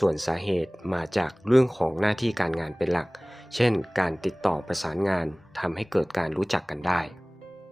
ส่วนสาเหตุมาจากเรื่องของหน้าที่การงานเป็นหลัก เช่น การติดต่อประสานงานทำให้เกิดการรู้จักกันได้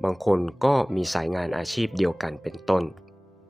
บางคนก็มีสายงานอาชีพเดียวกันเป็นต้น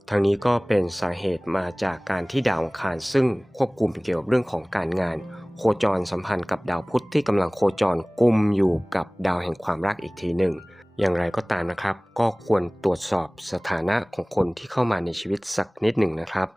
ทั้งนี้ก็เป็นสาเหตุมาจากการที่ดาวอังคารซึ่งควบคุมเกี่ยวกับเรื่องของการงาน โคจรสัมพันธ์กับดาวพุธที่กำลังโคจรกุมอยู่กับดาวแห่งความรักอีกทีหนึ่ง อย่างไรก็ตามนะครับ ก็ควรตรวจสอบสถานะของคนที่เข้ามาในชีวิตสักนิดหนึ่งนะครับ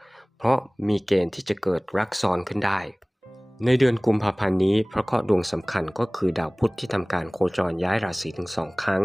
เพราะมีเกณฑ์ที่จะเกิดรักซ้อนขึ้นได้ ในเดือนกุมภาพันธ์นี้พระเคราะห์ดวงสำคัญก็คือดาวพุธที่ทำการโคจรย้ายราศีถึงสองครั้ง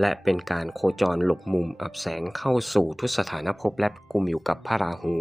และเป็นการโคจรหลบมุมอับแสงเข้าสู่ทุสถานภพและกุมอยู่กับพระราหู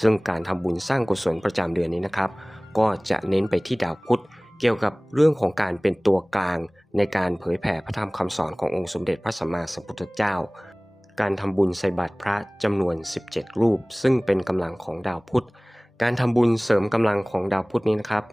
ซึ่งการทำบุญสร้างกุศลประจำเดือนนี้นะครับ ก็จะเน้นไปที่ดาวพุธเกี่ยวกับเรื่องของการเป็นตัวกลางในการเผยแผ่พระธรรมคำสอนขององค์สมเด็จพระสัมมาสัมพุทธเจ้า การทำบุญใส่บาตรพระจำนวน 17 รูป ซึ่งเป็นกำลังของดาวพุธ การทำบุญเสริมกำลังของดาวพุธนี้นะครับ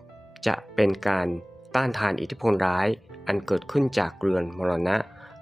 จะเป็นการต้านทานอิทธิพลร้าย อันเกิดขึ้นจากเรือนมรณะ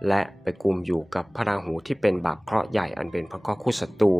และไปกลุ่มอยู่กับพระราหูที่เป็นบาปเคราะห์ใหญ่อันเป็นพระเคราะห์คู่ศัตรู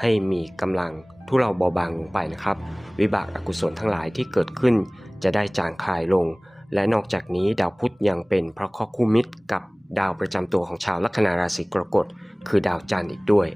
ให้มีกำลังทุเลาเบาบางลงไปนะครับ วิบากอกุศลทั้งหลายที่เกิดขึ้น จะได้จางคลายลง และนอกจากนี้ดาวพุธยังเป็นพระเคราะห์คู่มิตรกับ ดาวประจำตัวของชาวลัคนาราศีกรกฎคือดาวจันทร์อีกด้วย